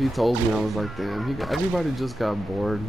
He told me I was like, damn. He got, everybody just got bored,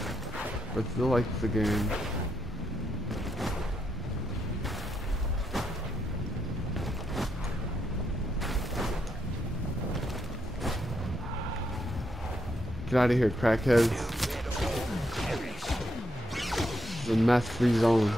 but still likes the game. Get out of here, crackheads. A meth-free zone.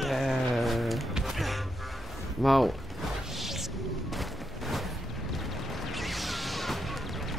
Yeah. I'm out.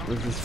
Where's this?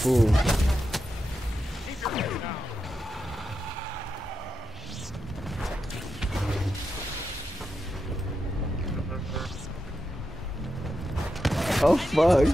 Oh fuck.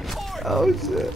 Oh shit.